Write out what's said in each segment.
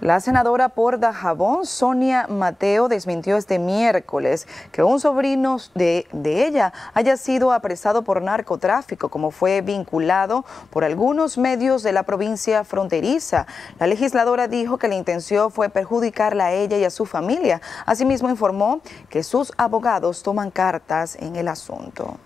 La senadora por Dajabón, Sonia Mateo, desmintió este miércoles que un sobrino de, ella haya sido apresado por narcotráfico, como fue vinculado por algunos medios de la provincia fronteriza. La legisladora dijo que la intención fue perjudicarla a ella y a su familia. Asimismo informó que sus abogados toman cartas en el asunto.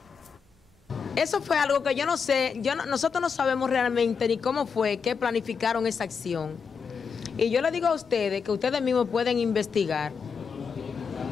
Eso fue algo que yo no sé, nosotros no sabemos realmente ni cómo fue que planificaron esa acción. Y yo le digo a ustedes que ustedes mismos pueden investigar.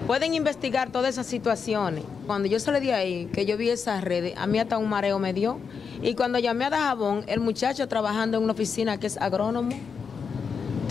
Pueden investigar todas esas situaciones. Cuando yo salí de ahí, que yo vi esas redes, a mí hasta un mareo me dio. Y cuando llamé a Dajabón, el muchacho trabajando en una oficina que es agrónomo,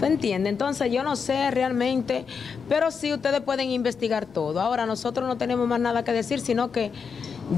¿Tú entiendes? Entonces yo no sé realmente, pero sí ustedes pueden investigar todo. Ahora nosotros no tenemos más nada que decir, sino que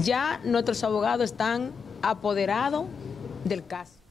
ya nuestros abogados están apoderados del caso.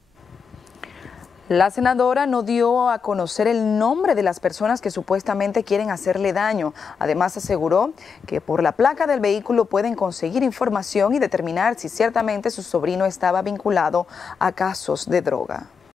La senadora no dio a conocer el nombre de las personas que supuestamente quieren hacerle daño. Además aseguró que por la placa del vehículo pueden conseguir información y determinar si ciertamente su sobrino estaba vinculado a casos de droga.